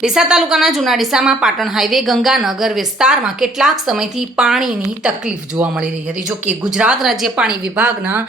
ડીસા તાલુકાના જૂના ડીસામાં પાટણ હાઈવે ગંગાનગર વિસ્તારમાં કેટલાક સમયથી પાણીની તકલીફ જોવા મળી રહી હતી. જો કે ગુજરાત રાજ્ય પાણી વિભાગના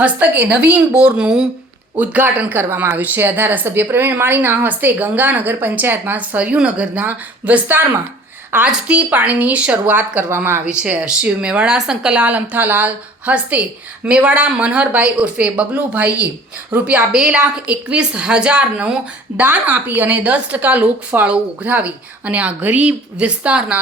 હસ્તકે નવીન બોરનું ઉદ્ઘાટન કરવામાં આવ્યું છે. ધારાસભ્ય પ્રવીણ માળીના હસ્તે ગંગાનગર પંચાયતમાં સરયુનગરના વિસ્તારમાં આજથી પાણીની શરૂઆત કરવામાં આવી છે. શિવ મેવાડા શંકરલાલ અમથાલાલ હસ્તે મેવાડા મનહરભાઈ ઉર્ફે બબલુભાઈએ રૂપિયા બે લાખ એકવીસ હજારનું દાન આપી અને દસ ટકા લોકફાળો ઉઘરાવી અને આ ગરીબ વિસ્તારના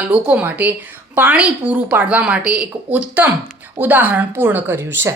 લોકો માટે પાણી પૂરું પાડવા માટે એક ઉત્તમ ઉદાહરણ પૂર્ણ કર્યું છે.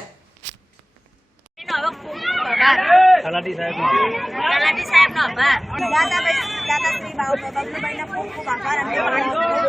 તલાટી સાહેબનો તલાટી આભાર. દાદાભાઈ દાદાશ્રી બબલુભાઈ બબલુભાઈનો ખૂબ ખૂબ આભાર. અમને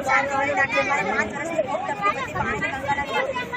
પાણી નાખ્યું અમારે પાંચ વર્ષથી ખૂબ તકલીફ હતી. પાણીની ગંગાનગર ખૂબ ખૂબ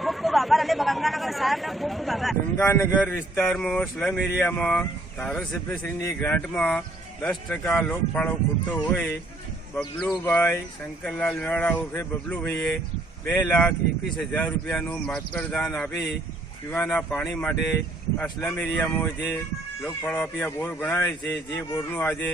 ખૂબ ખૂબ આભાર. અને ગંગાનગર સાહેબનો ખૂબ ખૂબ આભાર ગંગાનગર વિસ્તારમાં સ્લમ એરિયામાં ધારાસભ્યશ્રીની ગ્રાન્ટમાં દસ ટકા લોકફાળો ખૂટતો હોય બબલુભાઈ શંકરલાલ મેવાડા ઉર્ફે બબલુભાઈએ બે લાખ એકવીસ હજાર રૂપિયાનું માતબર દાન આપી પીવાના પાણી માટે આ સ્લમ એરિયામાં જે આપી આ બોર બનાવેલ છે, જે બોરનું આજે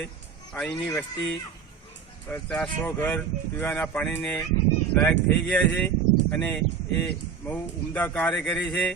અહીંની વસ્તી ચારસો ઘર પીવાના પાણીને લાયક થઈ ગયા છે અને એ બહુ ઉમદા કાર્ય કરી છે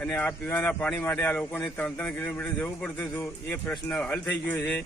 અને આ પીવાના પાણી માટે આ લોકોને ત્રણ ત્રણ કિલોમીટર જવું પડતું હતું, એ પ્રશ્ન હલ થઈ ગયો છે.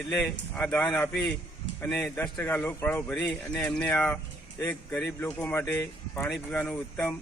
એટલે આ દાન આપી અને દસ ટકા લોકફાળો ભરી અને એમને આ એક ગરીબ લોકો માટે પાણી પીવાનો ઉત્તમ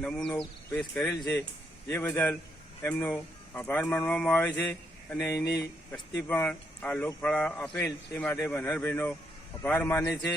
નમૂનો પેશ કરેલ છે. જે બદલ એમનો આભાર માનવામાં આવે છે અને એની વસ્તી પણ આ લોકફાળા આપેલ તે માટે મનહરભાઈનો આભાર માને છે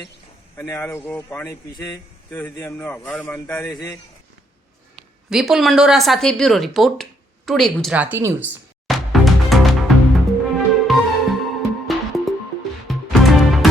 અને આ લોકો પાણી પીશે તો સુધી એમનો આભાર માનતા રહેશે. વિપુલ મંડોરા સાથે bureau report today Gujarati news.